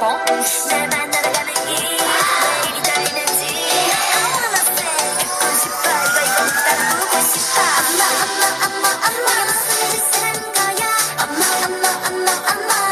뭐? 날 만나러 가는 길. 내일 기다리는지. I wanna stay 듣고 싶어. 이거 이거 나 보고 싶어. 엄마 엄마 엄마 엄마. 무슨 짓을 한 거야? 엄마 엄마 엄마 엄마.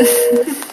Yes.